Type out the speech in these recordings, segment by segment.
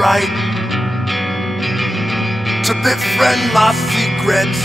right to befriend my secrets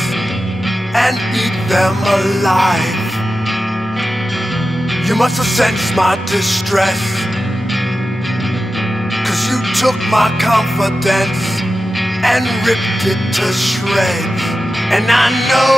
and eat them alive. You must have sensed my distress, cause you took my confidence and ripped it to shreds. And I know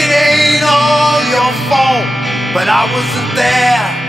it ain't all your fault, but I wasn't there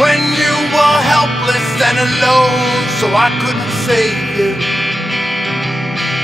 when you were helpless and alone, so I couldn't save you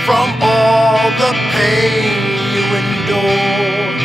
from all the pain you endured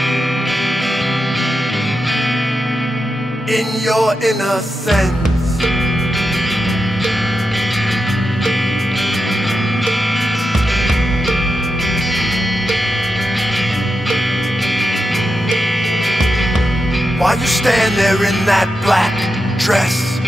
in your innocence. While you stand there in that black dress,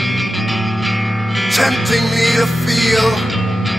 tempting me to feel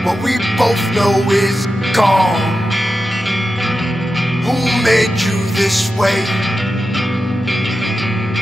what we both know is gone. Who made you this way?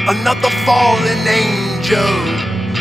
Another fallen angel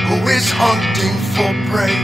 who is hunting for prey.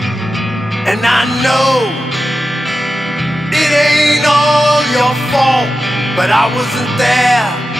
And I know it ain't all your fault, but I wasn't there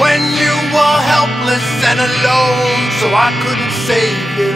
when you were helpless and alone, so I couldn't save you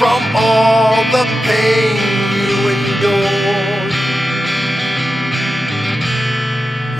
from all the pain you endured.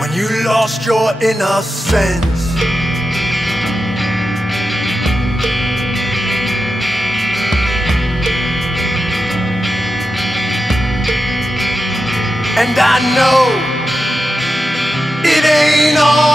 When you lost your innocence. And I know it ain't all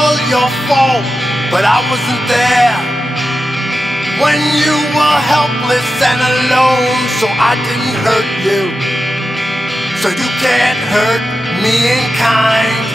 but I wasn't there when you were helpless and alone, so I didn't hurt you. So you can't hurt me in kind.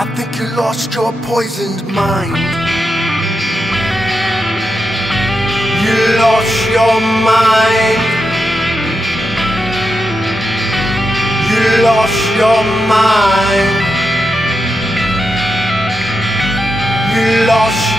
I think you lost your poisoned mind. You lost your mind. You lost your mind.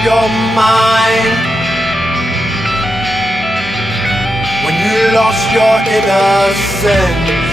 Your mind. When you lost your innocence.